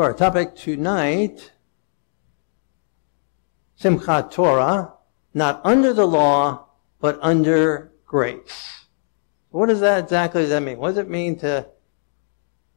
So our topic tonight, Simchat Torah, not under the law, but under grace. What does that exactly does that mean? What does it mean to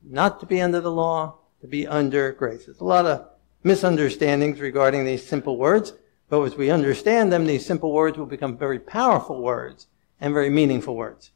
not to be under the law, to be under grace? There's a lot of misunderstandings regarding these simple words, but as we understand them, these simple words will become very powerful words and very meaningful words.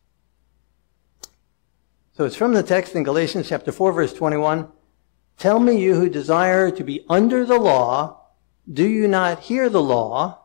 So it's from the text in Galatians chapter 4 verse 21. Tell me you who desire to be under the law, do you not hear the law?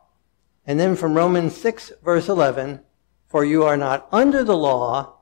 And then from Romans 6 verse 11, for you are not under the law,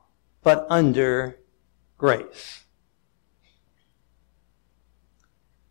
but under grace.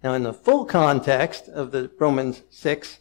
Now in the full context of the Romans 6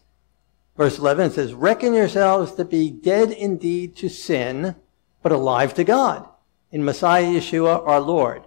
verse 11, it says, reckon yourselves to be dead indeed to sin, but alive to God in Messiah Yeshua our Lord.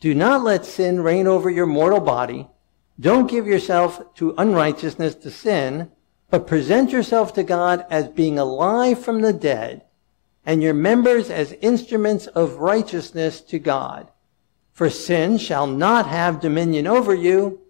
Do not let sin reign over your mortal body. Don't give yourself to unrighteousness to sin, but present yourself to God as being alive from the dead, and your members as instruments of righteousness to God. For sin shall not have dominion over you,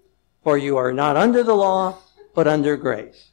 for you are not under the law, but under grace.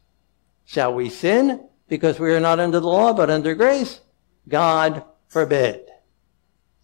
Shall we sin because we are not under the law, but under grace? God forbid.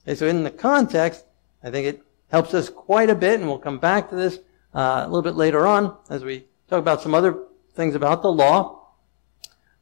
Okay, so in the context, I think it helps us quite a bit, and we'll come back to this uh, a little bit later on as we talk about some other things about the law.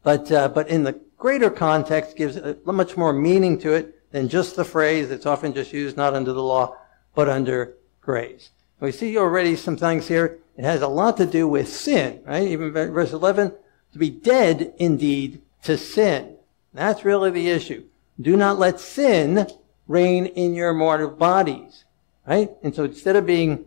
But, uh, but in the greater context gives a, much more meaning to it than just the phrase that's often just used, not under the law, but under grace. We see already some things here. It has a lot to do with sin, right? Even verse 11, to be dead indeed to sin. That's really the issue. Do not let sin reign in your mortal bodies, right? And so instead of being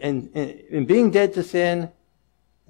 and, and being dead to sin,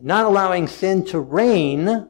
not allowing sin to reign,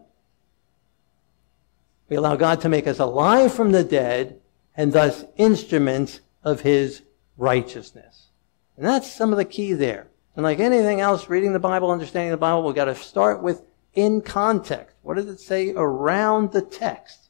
we allow God to make us alive from the dead and thus instruments of his righteousness. And that's some of the key there. And like anything else, reading the Bible, understanding the Bible, we've got to start with in context. What does it say around the text?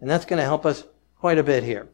And that's going to help us quite a bit here.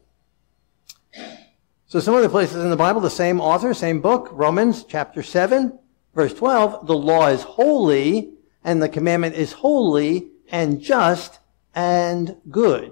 So some other places in the Bible, the same author, same book, Romans chapter 7, verse 12, the law is holy and the commandment is holy and just and good.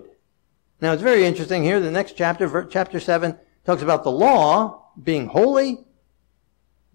Now it's very interesting here. The next chapter, chapter 7, talks about the law being holy,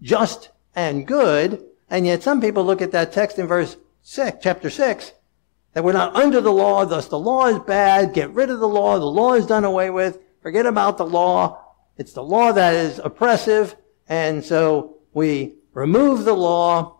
just, and good. And yet some people look at that text in verse 6, chapter 6, that we're not under the law, thus the law is bad, get rid of the law, the law is done away with, forget about the law, it's the law that is oppressive, and so we remove the law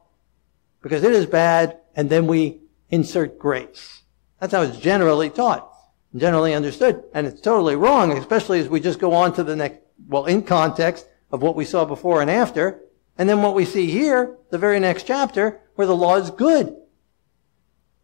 because it is bad, and then we insert grace. That's how it's generally taught, generally understood. And it's totally wrong, especially as we just go on to the next, well, in context of what we saw before and after, and then what we see here, the very next chapter, where the law is good.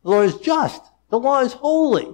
The law is just. The law is holy.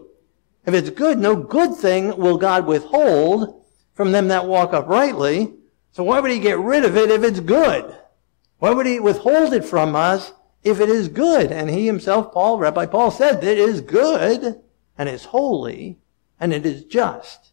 If it's good, no good thing will God withhold from them that walk uprightly. So why would he get rid of it if it's good? Why would he withhold it from us if it is good? And he himself, Paul, Rabbi Paul said that it is good and it's holy and it is just.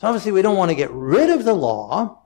So obviously we don't want to get rid of the law.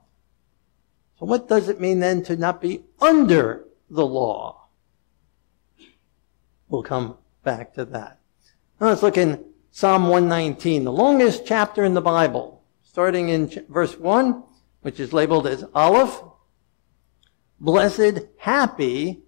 So what does it mean then to not be under the law? We'll come back to that. Now let's look in Psalm 119, the longest chapter in the Bible starting in verse 1, which is labeled as Aleph. Blessed, happy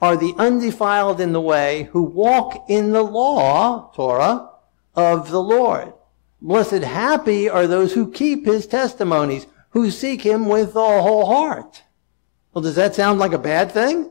are the undefiled in the way who walk in the law, Torah, of the Lord. Blessed, happy are those who keep his testimonies, who seek him with the whole heart. Well, does that sound like a bad thing?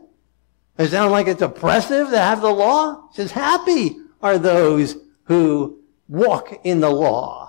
Does it sound like it's oppressive to have the law? It says, happy are those who walk in the law.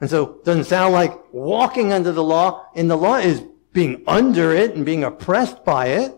And so it doesn't sound like walking under the law. In the law is being under it and being oppressed by it.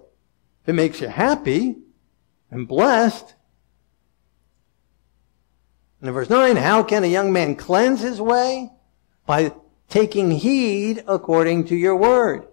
It makes you happy and blessed. And in verse 9, how can a young man cleanse his way? By taking heed according to your word.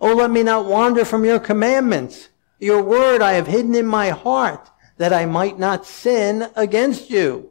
Oh, let me not wander from your commandments. Your word I have hidden in my heart that I might not sin against you.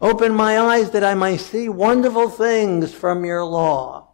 Open my eyes that I might see wonderful things from your law.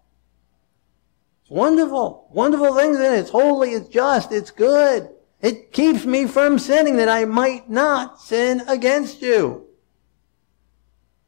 It's wonderful. Wonderful things in it. It's holy, it's just, it's good. It keeps me from sinning that I might not sin against you.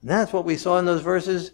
And that's what we saw in those verses.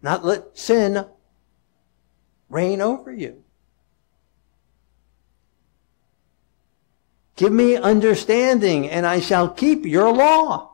Not let sin reign over you. Give me understanding, and I shall keep your law.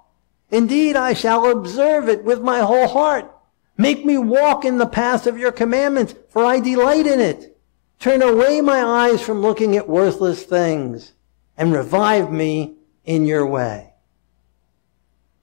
Indeed, I shall observe it with my whole heart. Make me walk in the paths of your commandments, for I delight in it. Turn away my eyes from looking at worthless things, and revive me in your way.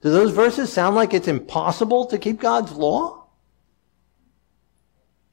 Do those verses sound like it's impossible to keep God's law?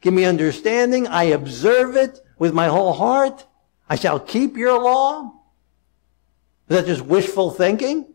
Give me understanding. I observe it with my whole heart. I shall keep your law. Is that just wishful thinking?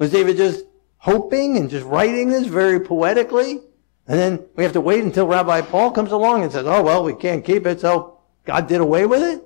Was David just hoping and just writing this very poetically? And then we have to wait until Rabbi Paul comes along and says, oh, well, we can't keep it, so God did away with it?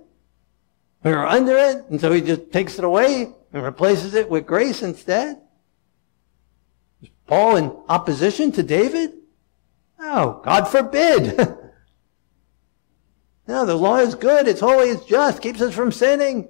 We were under it, and so he just takes it away and replaces it with grace instead? Is Paul in opposition to David? No, God forbid. no, the law is good, it's holy, it's just, keeps us from sinning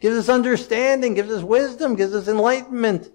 gives us understanding, gives us wisdom, gives us enlightenment.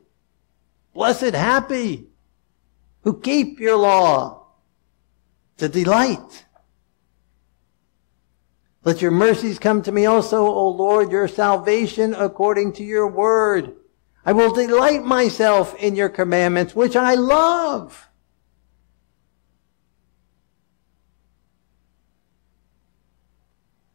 Blessed, happy, who keep your law. to delight. Let your mercies come to me also, O Lord, your salvation according to your word. I will delight myself in your commandments, which I love.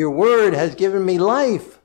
Your word has given me life.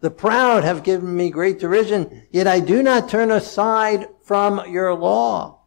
The proud have given me great derision, yet I do not turn aside from your law.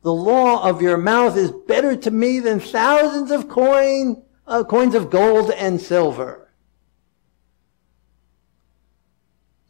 The law of your mouth is better to me than thousands of coin, uh, coins of gold and silver.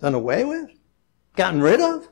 Done away with? Gotten rid of?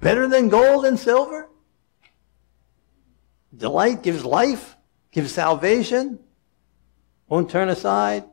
Better than gold and silver? Delight gives life, gives salvation won't turn aside.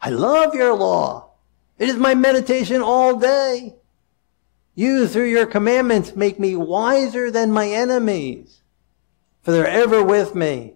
I love your law. It is my meditation all day. You, through your commandments, make me wiser than my enemies, for they're ever with me.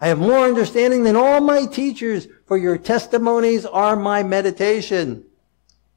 I have more understanding than all my teachers, for your testimonies are my meditation.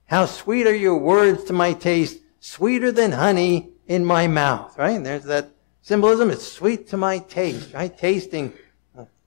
How sweet are your words to my taste, sweeter than honey in my mouth, right? And there's that symbolism. It's sweet to my taste, right? Tasting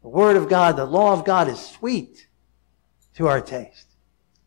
the Word of God, the law of God is sweet to our taste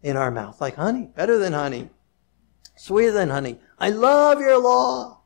in our mouth, like honey, better than honey, sweeter than honey. I love your law.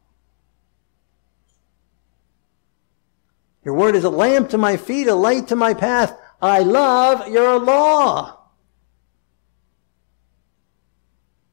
Your word is a lamp to my feet, a light to my path. I love your law.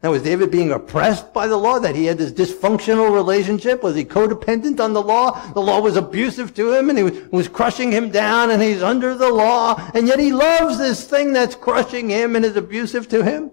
Now, was David being oppressed by the law that he had this dysfunctional relationship? Was he codependent on the law? The law was abusive to him and he was crushing him down and he's under the law and yet he loves this thing that's crushing him and is abusive to him?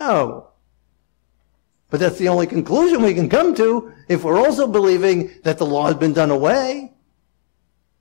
No. But that's the only conclusion we can come to if we're also believing that the law has been done away,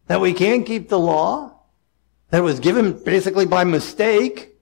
that we can't keep the law, that it was given basically by mistake,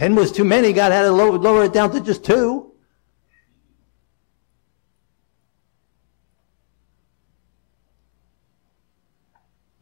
Ten was too many. God had to lower, lower it down to just two.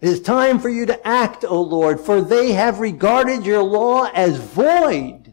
It is time for you to act, O Lord, for they have regarded your law as void.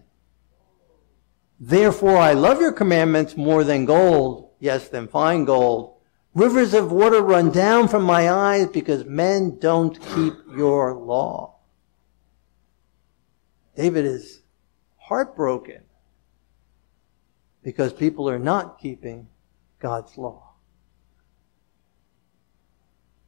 Therefore, I love your commandments more than gold, yes, than fine gold. Rivers of water run down from my eyes because men don't keep your law. David is heartbroken because people are not keeping God's law.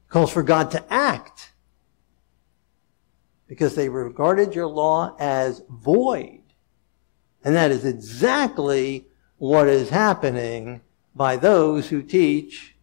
It calls for God to act because they regarded your law as void. And that is exactly what is happening by those who teach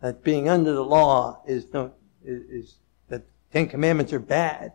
that being under the law is, no, is, is that Ten Commandments are bad.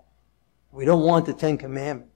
We don't want the Ten Commandments.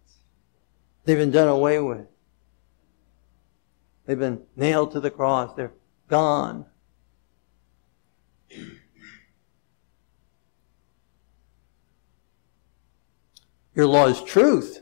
They've been done away with. They've been nailed to the cross. They're gone. Your law is truth.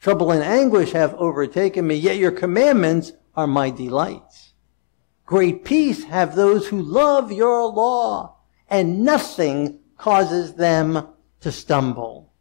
Trouble and anguish have overtaken me, yet your commandments are my delights. Great peace have those who love your law, and nothing causes them to stumble.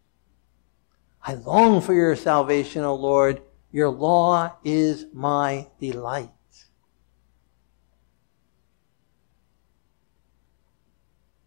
I long for your salvation, O Lord. Your law is my delight.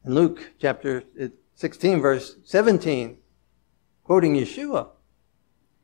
In Luke chapter uh, 16, verse 17, quoting Yeshua,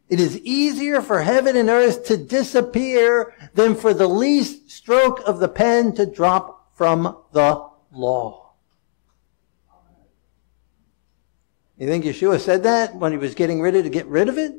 it is easier for heaven and earth to disappear than for the least stroke of the pen to drop from the law. You think Yeshua said that when he was getting ready to get rid of it?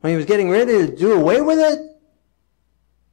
When he was getting ready to do away with it?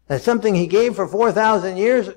That something he gave for 4,000 years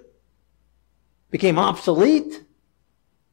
became obsolete?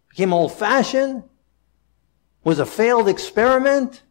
became old fashioned, was a failed experiment.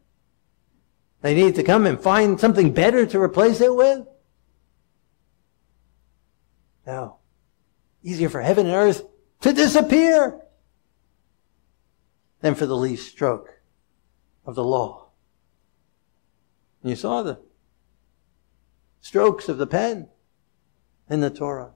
They needed to come and find something better to replace it with. No. Easier for heaven and earth to disappear than for the least stroke of the law. And you saw the strokes of the pen in the Torah.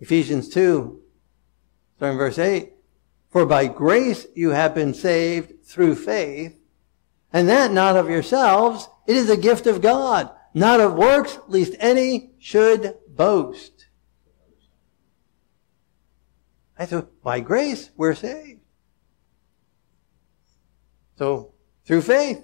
Ephesians 2 Starting verse 8. For by grace you have been saved through faith, and that not of yourselves. It is a gift of God, not of works, lest any should boast. I said, by grace we're saved. So through faith.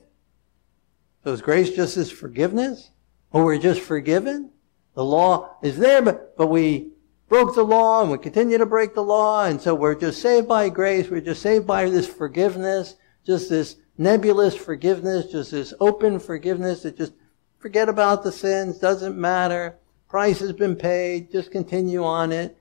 So is grace just as forgiveness? Or we're just forgiven? The law is there, but, but we broke the law and we continue to break the law. And so we're just saved by grace. We're just saved by this forgiveness, just this nebulous forgiveness, just this open forgiveness that just forget about the sins, doesn't matter. Price has been paid. Just continue on it.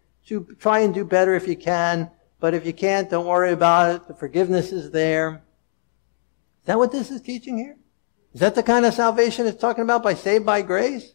Try and do better if you can. But if you can't, don't worry about it. The forgiveness is there. Is that what this is teaching here? Is that the kind of salvation it's talking about by saved by grace?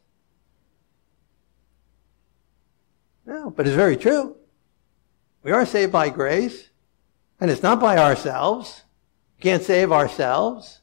No, but it's very true. We are saved by grace, and it's not by ourselves. We can't save ourselves.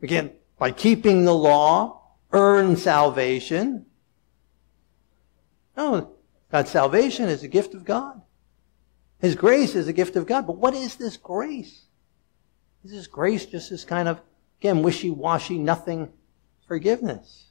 We can't, by keeping the law, earn salvation. No, God's salvation is a gift of God. His grace is a gift of God. But what is this grace? Is this grace just this kind of, again, wishy-washy, nothing forgiveness?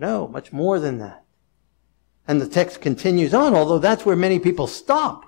No, much more than that. And the text continues on, although that's where many people stop.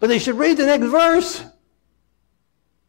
But they should read the next verse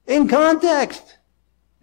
in context.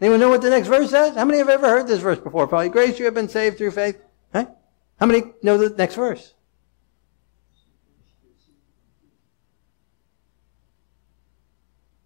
Anyone know what the next verse says? How many have ever heard this verse before? Probably, grace, you have been saved through faith. Huh? How many know the next verse?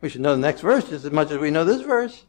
We should know the next verse just as much as we know this verse.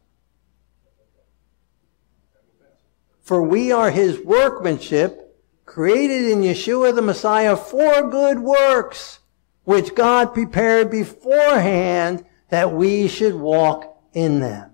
For we are his workmanship created in Yeshua the Messiah for good works, which God prepared beforehand that we should walk in them.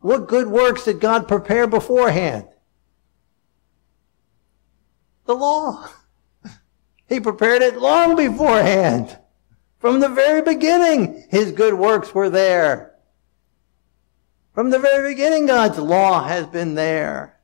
What good works did God prepare beforehand? The law. He prepared it long beforehand. From the very beginning, his good works were there. From the very beginning, God's law has been there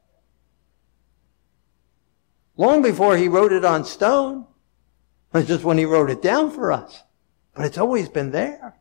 long before he wrote it on stone. It's just when he wrote it down for us. But it's always been there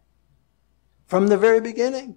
from the very beginning.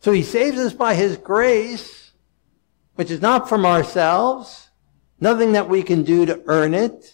So he saves us by his grace, which is not from ourselves, nothing that we can do to earn it,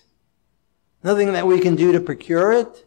nothing that we can do to procure it,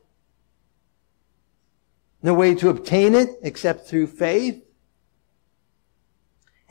no way to obtain it except through faith.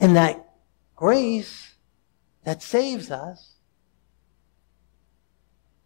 And that grace that saves us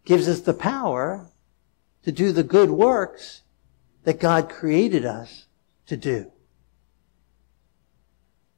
gives us the power to do the good works that God created us to do.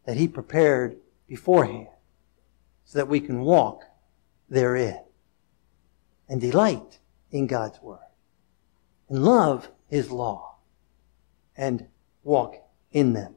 That He prepared beforehand so that we can walk therein and delight in God's Word and love His law and walk in them.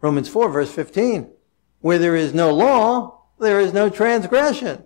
Romans 4 verse 15. Where there is no law, there is no transgression.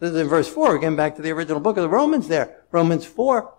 This is in verse 4, again back to the original book of the Romans there. Romans 4,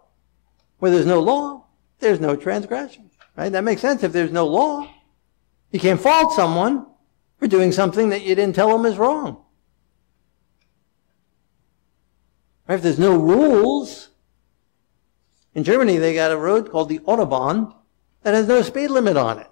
where there's no law, there's no transgression. Right? That makes sense. If there's no law, you can't fault someone for doing something that you didn't tell them is wrong. Right? If there's no rules, in Germany they got a road called the Autobahn that has no speed limit on it.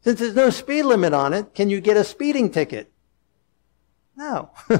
Since there's no speed limit on it, can you get a speeding ticket? No. now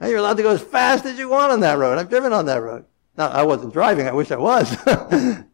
you're allowed to go as fast as you want on that road. I've driven on that road. Now, I wasn't driving. I wish I was. you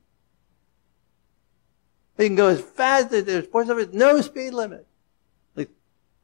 can go as fast as there's portions of it, no speed limit. At least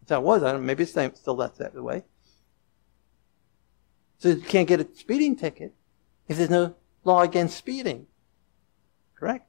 it was. I don't, maybe it's still that way. So you can't get a speeding ticket if there's no law against speeding. Correct?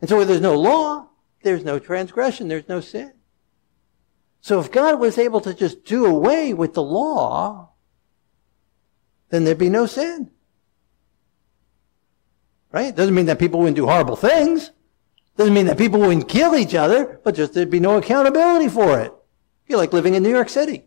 And so where there's no law, there's no transgression, there's no sin. So if God was able to just do away with the law, then there'd be no sin. Right? Doesn't mean that people wouldn't do horrible things. Doesn't mean that people wouldn't kill each other, but just there'd be no accountability for it. You're like living in New York City.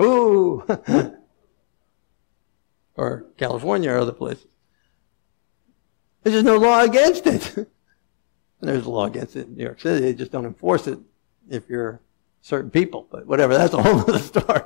Ooh. or California or other places. There's just no law against it. There's a law against it in New York City. They just don't enforce it if you're certain people. But whatever, that's a whole other story.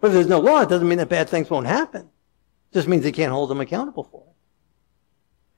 But if there's no law, it doesn't mean that bad things won't happen. It just means they can't hold them accountable for it.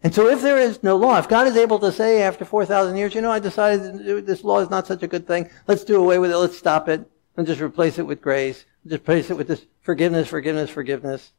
And so if there is no law, if God is able to say after 4,000 years, you know, I decided this law is not such a good thing, let's do away with it, let's stop it, and just replace it with grace, just replace it with this forgiveness, forgiveness, forgiveness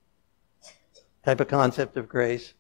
type of concept of grace.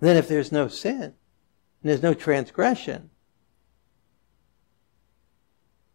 Then if there's no sin, and there's no transgression,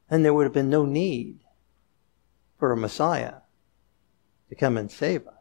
then there would have been no need for a Messiah to come and save us.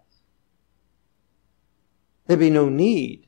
There'd be no need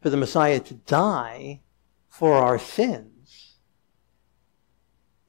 for the Messiah to die for our sins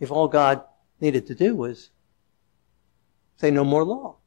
if all God needed to do was say no more law.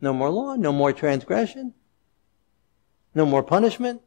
No more law, no more transgression, no more punishment,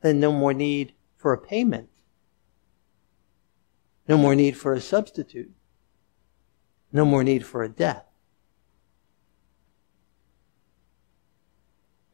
then no more need for a payment. No more need for a substitute. No more need for a death.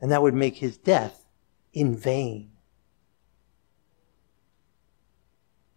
And that would make his death in vain.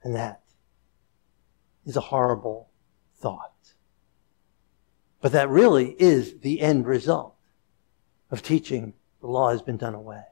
And that is a horrible thought. But that really is the end result of teaching the law has been done away.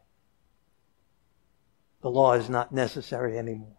The law is not necessary anymore.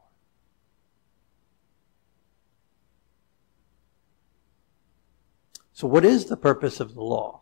So, what is the purpose of the law?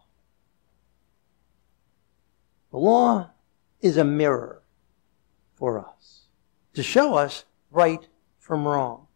The law is a mirror for us to show us right from wrong.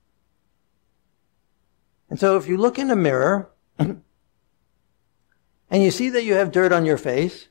And so, if you look in a mirror and you see that you have dirt on your face,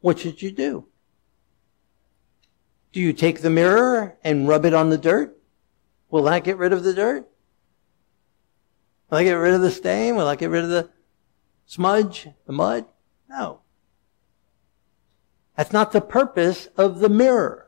what should you do? Do you take the mirror and rub it on the dirt? Will that get rid of the dirt? Will I get rid of the stain? Will I get rid of the smudge, the mud? No. That's not the purpose of the mirror.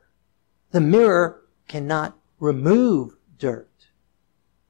The mirror cannot remove dirt.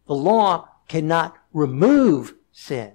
The law cannot remove sin.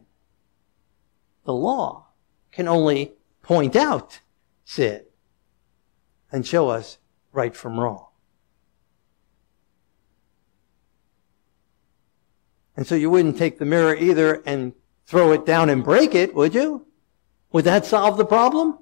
The law can only point out sin and show us right from wrong. And so you wouldn't take the mirror either and throw it down and break it, would you? Would that solve the problem?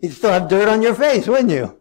You'd still have dirt on your face, wouldn't you?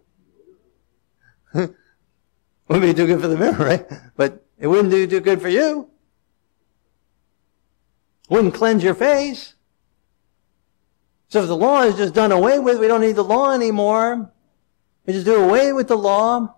wouldn't be too good for the mirror, right? But it wouldn't do too good for you. Wouldn't cleanse your face. So if the law is just done away with, we don't need the law anymore. We just do away with the law.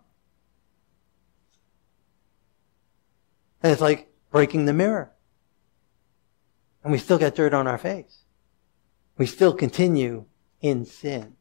And it's like breaking the mirror. And we still get dirt on our face. We still continue in sin.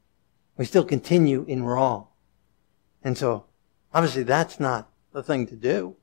We still continue in wrong. And so, obviously, that's not the thing to do,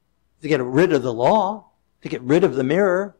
to get rid of the law, to get rid of the mirror.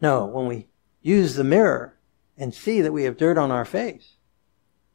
No, when we use the mirror and see that we have dirt on our face,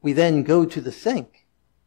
we then go to the sink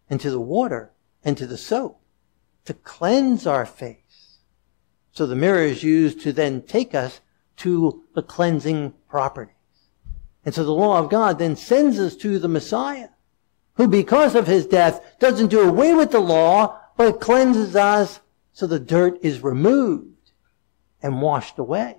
and to the water and to the soap to cleanse our face. So the mirror is used to then take us to the cleansing properties. And so the law of God then sends us to the Messiah, who because of his death doesn't do away with the law, but cleanses us so the dirt is removed and washed away.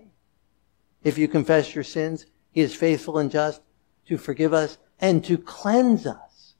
If you confess your sins, he is faithful and just to forgive us and to cleanse us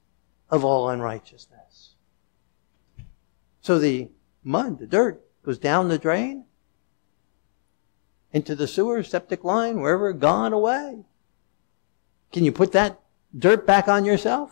of all unrighteousness. So the mud, the dirt, goes down the drain into the sewer, septic line, wherever, gone away. Can you put that dirt back on yourself?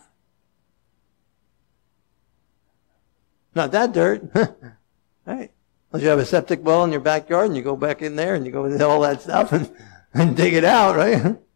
Not that dirt. right? Unless you have a septic well in your backyard and you go back in there and you go with all that stuff and, and dig it out, right?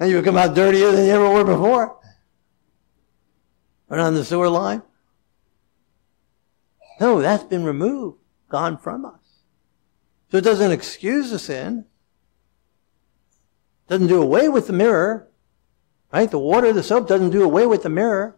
And you come out dirtier than you ever were before. Right on the sewer line. No, that's been removed, gone from us. So it doesn't excuse the sin. Doesn't do away with the mirror. Right? The water, the soap doesn't do away with the mirror.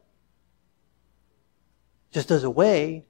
Just does away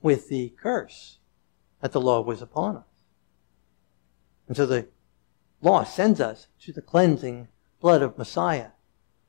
with the curse that the law was upon us. And so the law sends us to the cleansing blood of Messiah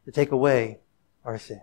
to take away our sins.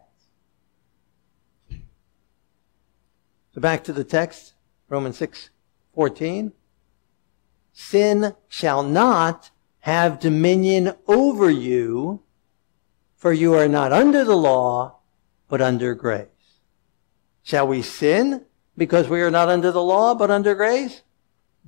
So back to the text, Romans 6, 14. Sin shall not have dominion over you, for you are not under the law, but under grace. Shall we sin because we are not under the law, but under grace?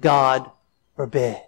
God forbid.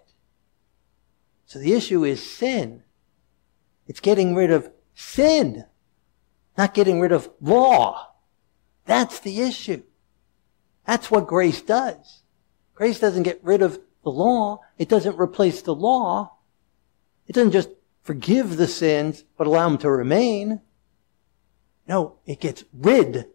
So the issue is sin. It's getting rid of sin, not getting rid of law. That's the issue. That's what grace does. Grace doesn't get rid of the law. It doesn't replace the law. It doesn't just forgive the sins, but allow them to remain. No, it gets rid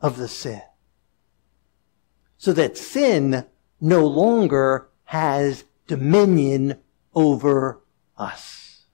of the sin. So that sin no longer has dominion over us.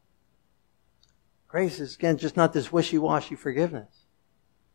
Grace is, again, just not this wishy-washy forgiveness.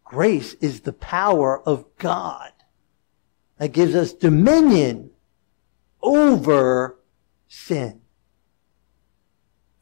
Grace is the power of God that gives us dominion over sin.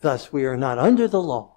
Thus, we are not under the law,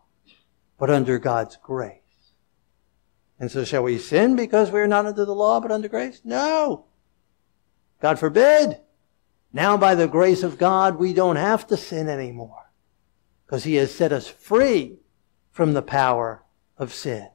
but under God's grace. And so, shall we sin because we are not under the law, but under grace? No. God forbid. Now, by the grace of God, we don't have to sin anymore because He has set us free from the power of sin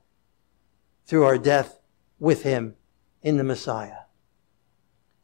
through our death with Him in the Messiah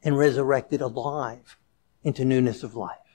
and resurrected alive into newness of life.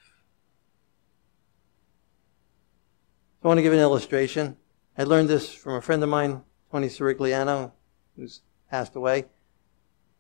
I want to give an illustration. I learned this from a friend of mine, Tony Sirigliano, who's passed away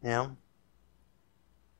now.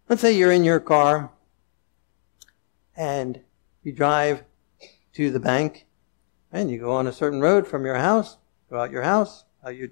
Let's say you're in your car and you drive to the bank and you go on a certain road from your house, go out your house, out your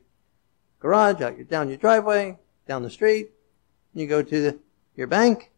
garage, out your, down your driveway, down the street, and you go to the, your bank.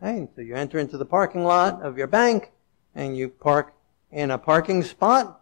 Right? So you enter into the parking lot of your bank and you park in a parking spot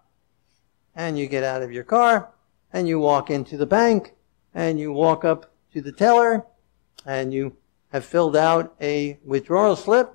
and you get out of your car and you walk into the bank and you walk up to the teller and you have filled out a withdrawal slip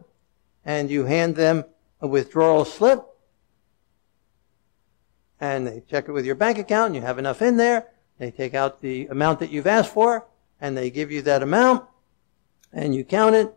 and you hand them a withdrawal slip and they check it with your bank account and you have enough in there. They take out the amount that you've asked for and they give you that amount and you count it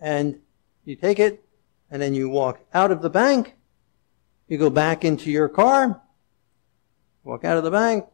and you take it and then you walk out of the bank you go back into your car, walk out of the bank,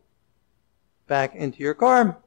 back into your car,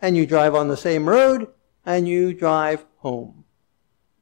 and you drive on the same road, and you drive home.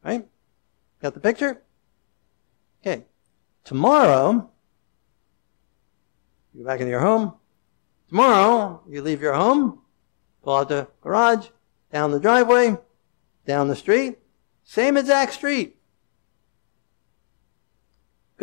Right? Got the picture? Okay. Tomorrow, you go back into your home. Tomorrow, you leave your home, pull out the garage, down the driveway, down the street, same exact street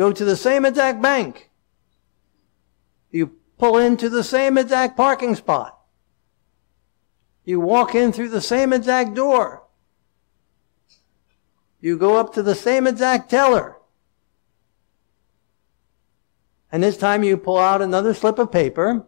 go to the same exact bank. You pull into the same exact parking spot. You walk in through the same exact door. You go up to the same exact teller. And this time you pull out another slip of paper.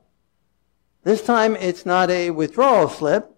This time it's not a withdrawal slip.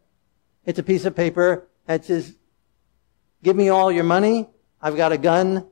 It's a piece of paper that says, give me all your money. I've got a gun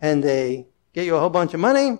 and they get you a whole bunch of money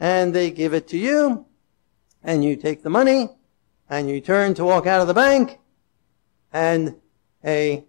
and they give it to you and you take the money and you turn to walk out of the bank and a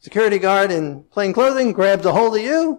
security guard in plain clothing grabs a hold of you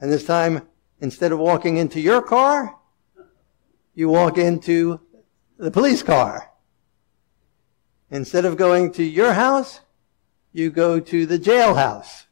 and this time instead of walking into your car you walk into the police car. Instead of going to your house you go to the jailhouse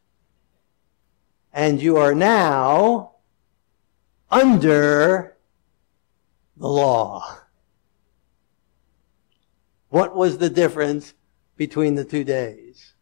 and you are now under the law. What was the difference between the two days?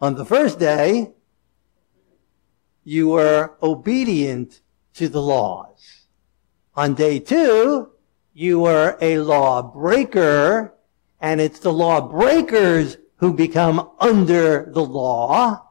On the first day, you were obedient to the laws. On day two, you were a lawbreaker, and it's the lawbreakers who become under the law,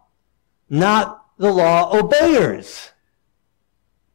not the law obeyers.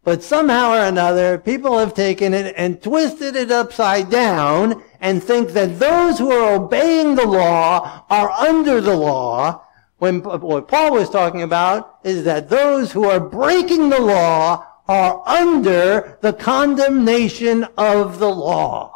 But somehow or another, people have taken it and twisted it upside down and think that those who are obeying the law are under the law. When what Paul was talking about is that those who are breaking the law are under the condemnation of the law.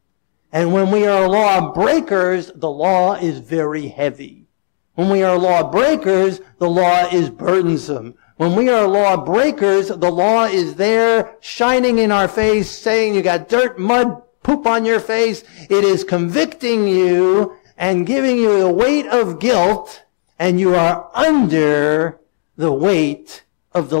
And when we are law breakers, the law is very heavy. When we are law breakers, the law is burdensome. When we are law breakers, the law is there shining in our face, saying you got dirt, mud, poop on your face. It is convicting you and giving you the weight of guilt, and you are under the weight of the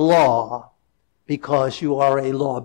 law because you are a law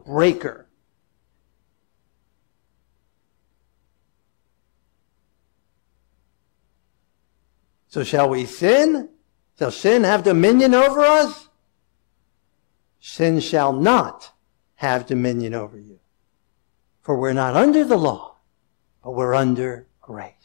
So shall we sin? Shall sin have dominion over us? Sin shall not have dominion over you. For we're not under the law, but we're under grace.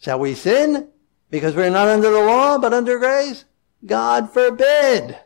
Shall we sin because we're not under the law, but under grace? God forbid.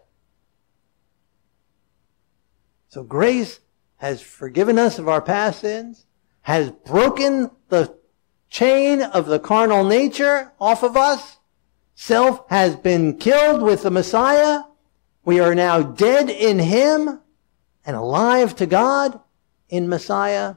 So grace has forgiven us of our past sins, has broken the chain of the carnal nature off of us. Self has been killed with the Messiah. We are now dead in Him and alive to God in Messiah,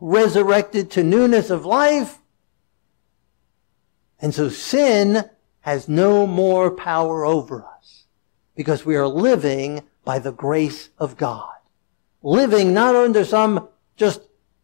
resurrected to newness of life. And so sin has no more power over us because we are living by the grace of God. Living not under some just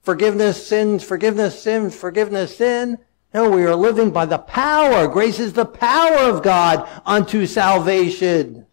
forgiveness, sins, forgiveness, sins, forgiveness, sin. No, we are living by the power. Grace is the power of God unto salvation.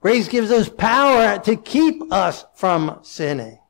Grace gives us power to keep us from sinning.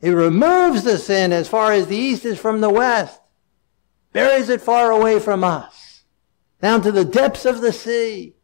It removes the sin as far as the east is from the west, buries it far away from us, down to the depths of the sea.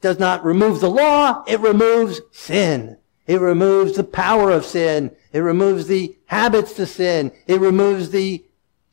Does not remove the law, it removes sin. It removes the power of sin. It removes the habits to sin. It removes the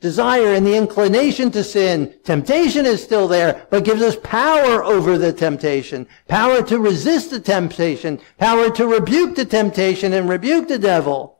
desire and the inclination to sin. Temptation is still there, but gives us power over the temptation. Power to resist the temptation. Power to rebuke the temptation and rebuke the devil.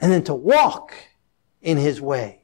And then to walk in his ways.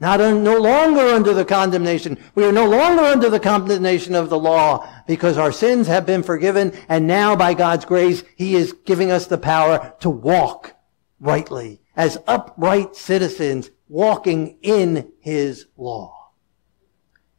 Not un, no longer under the condemnation. We are no longer under the condemnation of the law because our sins have been forgiven and now by God's grace, He is giving us the power to walk rightly as upright citizens walking in His law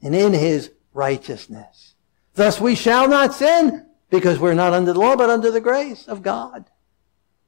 and in His righteousness. Thus we shall not sin because we're not under the law but under the grace of God.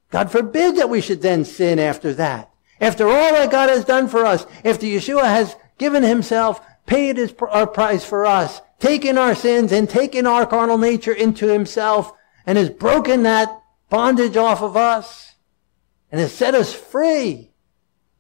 God forbid that we should then sin after that. After all that God has done for us, after Yeshua has given himself, paid his, our price for us, taken our sins and taken our carnal nature into himself, and has broken that bondage off of us, and has set us free.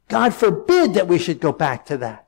God forbid that we should go back to that.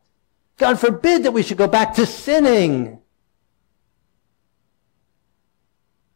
God forbid that we should go back to sinning.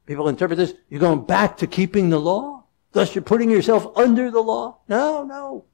People interpret this, you're going back to keeping the law? Thus you're putting yourself under the law? No, no.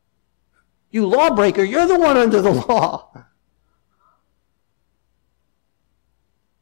You lawbreaker, you're the one under the law.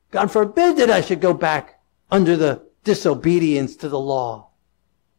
God forbid that I should go back under the disobedience to the law,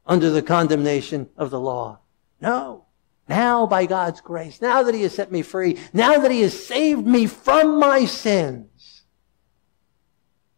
under the condemnation of the law. No. Now, by God's grace, now that He has set me free, now that He has saved me from my sins,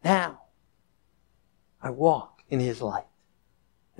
now I walk in His light.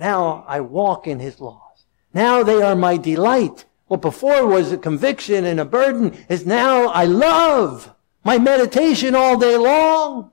Now I walk in His laws. Now they are my delight. What before was a conviction and a burden is now I love. My meditation all day long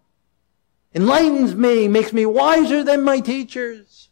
enlightens me, makes me wiser than my teachers,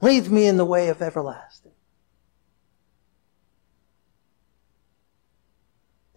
leads me in the way of everlasting.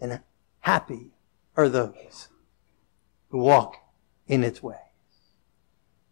And happy are those who walk in its ways.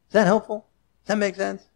Is that helpful? Does that make sense?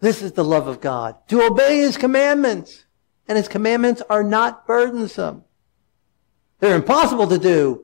This is the love of God, to obey His commandments. And His commandments are not burdensome. They're impossible to do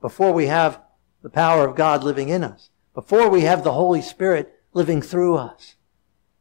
before we have the power of God living in us, before we have the Holy Spirit living through us,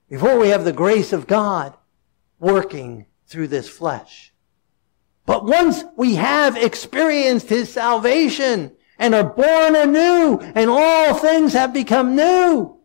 before we have the grace of God working through this flesh. But once we have experienced His salvation and are born anew and all things have become new,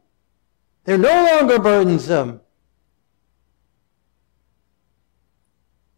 they're no longer burdensome.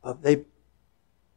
But they,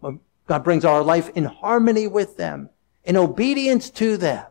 uh, God brings our life in harmony with them, in obedience to them.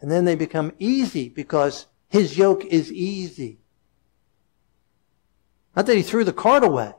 And then they become easy because his yoke is easy. Not that he threw the cart away,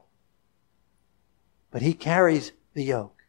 but he carries the yoke.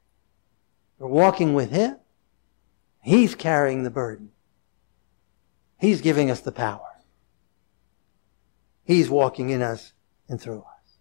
We're walking with him. He's carrying the burden. He's giving us the power. He's walking in us and through us.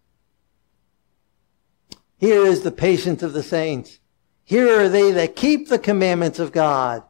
Here is the patience of the saints. Here are they that keep the commandments of God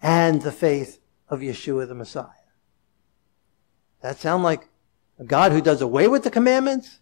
and the faith of Yeshua the Messiah. That sound like a God who does away with the commandments?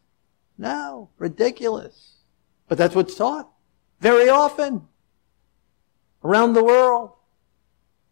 No, ridiculous. But that's what's taught very often around the world.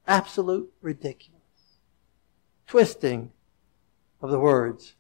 Absolute ridiculous twisting of the words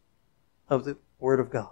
of the Word of God.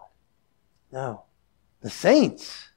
No. The saints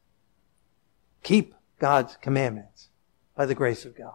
keep God's commandments by the grace of God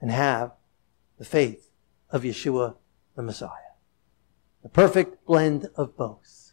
and have the faith of Yeshua the Messiah. The perfect blend of both.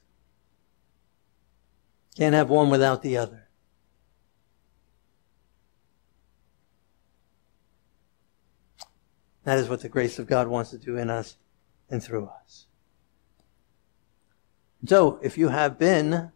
Can't have one without the other. That is what the grace of God wants to do in us and through us. So, if you have been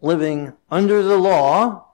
living under the law,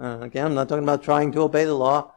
uh, again, I'm not talking about trying to obey the law,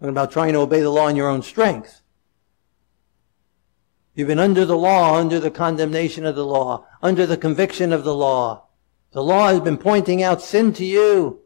I'm talking about trying to obey the law in your own strength. You've been under the law, under the condemnation of the law, under the conviction of the law. The law has been pointing out sin to you.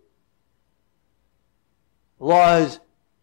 The law is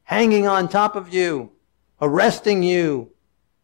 hanging on top of you, arresting you,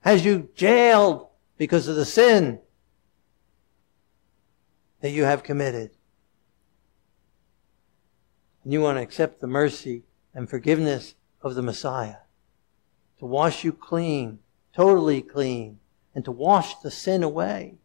has you jailed because of the sin that you have committed. And you want to accept the mercy and forgiveness of the Messiah to wash you clean, totally clean, and to wash the sin away.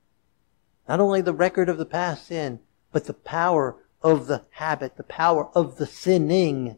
Not only the record of the past sin, but the power of the habit, the power of the sinning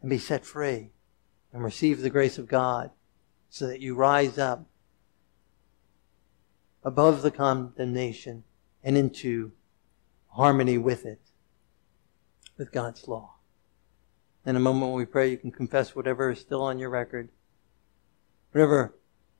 and be set free and receive the grace of God so that you rise up above the condemnation and into harmony with it, with God's law. In a moment when we pray, you can confess whatever is still on your record. Whatever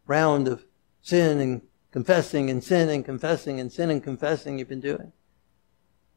round of sin and confessing and sin and confessing and sin and confessing you've been doing.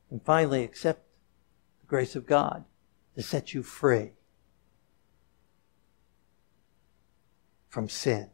And finally, accept the grace of God to set you free from sin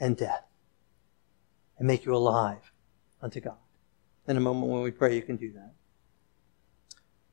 and death and make you alive unto God. In a moment when we pray, you can do that.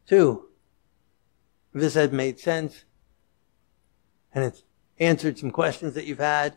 Two, if this had made sense and it's answered some questions that you've had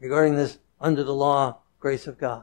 regarding this under the law grace of God,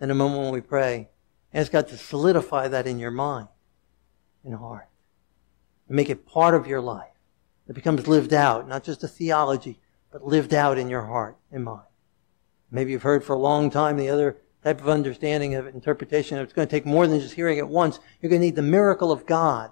in a moment when we pray, ask God to solidify that in your mind and heart and make it part of your life. It becomes lived out, not just a theology, but lived out in your heart and mind. Maybe you've heard for a long time the other type of understanding of interpretation. It's going to take more than just hearing it once. You're going to need the miracle of God.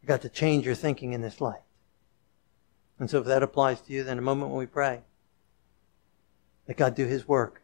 You've got to change your thinking in this light. And so if that applies to you, then a moment when we pray, let God do his work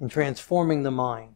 in transforming the mind,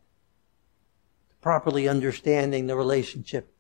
to properly understanding the relationship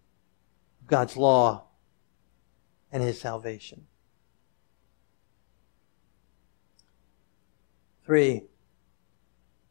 of God's law and his salvation. Three,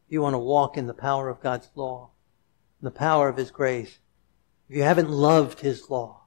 you want to walk in the power of God's law, in the power of his grace. If you haven't loved his law,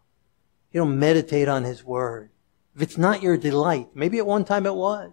you don't meditate on his word. If it's not your delight, maybe at one time it was,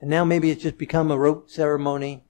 and now maybe it's just become a rote ceremony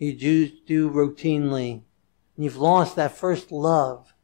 you Jews do routinely, and you've lost that first love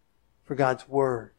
for God's word.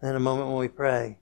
And in a moment when we pray,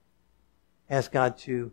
ask God to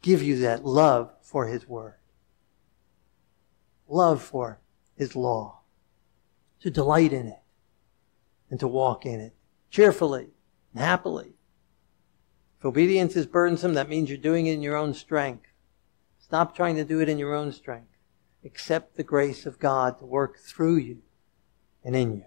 give you that love for his word. Love for his law. To delight in it and to walk in it cheerfully and happily. If obedience is burdensome, that means you're doing it in your own strength. Stop trying to do it in your own strength. Accept the grace of God to work through you and in you.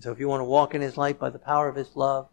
So if you want to walk in His light by the power of His love,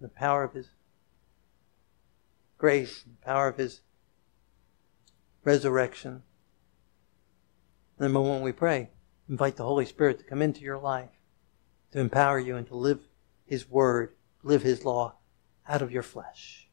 the power of His grace, the power of His resurrection, in the moment we pray, invite the Holy Spirit to come into your life, to empower you and to live His word, live His law out of your flesh.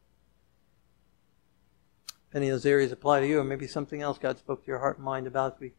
If any of those areas apply to you, or maybe something else God spoke to your heart and mind about, we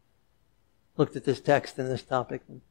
looked at this text and this topic. And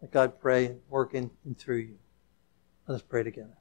let God pray and work in and through you. Let us pray together.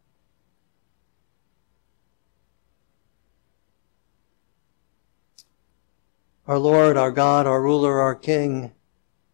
Our Lord, our God, our ruler, our King,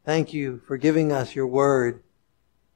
thank you for giving us your word.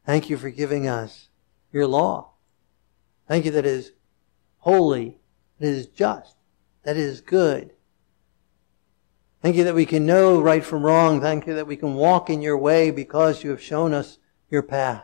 Thank you for giving us your law. Thank you that it is holy that is just, that is good. Thank you that we can know right from wrong. Thank you that we can walk in your way because you have shown us your path.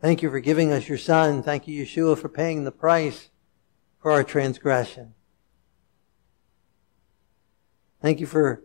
Thank you for giving us your Son. Thank you, Yeshua, for paying the price for our transgression. Thank you for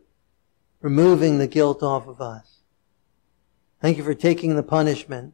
removing the guilt off of us. Thank you for taking the punishment.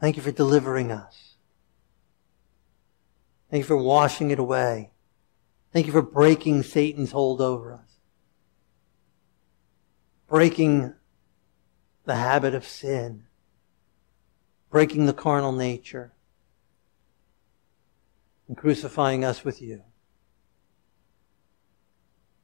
Thank you for delivering us. Thank you for washing it away. Thank you for breaking Satan's hold over us. Breaking the habit of sin. Breaking the carnal nature. And crucifying us with you.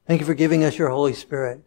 Thank you for giving us your Holy Spirit.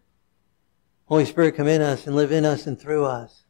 Holy Spirit, come in us and live in us and through us.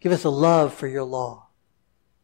Give us a love for your law.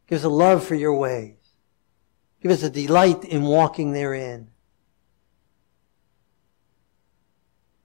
Give us a love for your ways. Give us a delight in walking therein.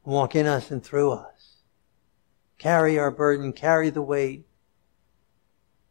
Walk in us and through us. Carry our burden, carry the weight.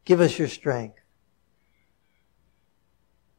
Give us your strength.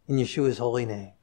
In Yeshua's holy name.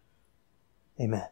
Amen.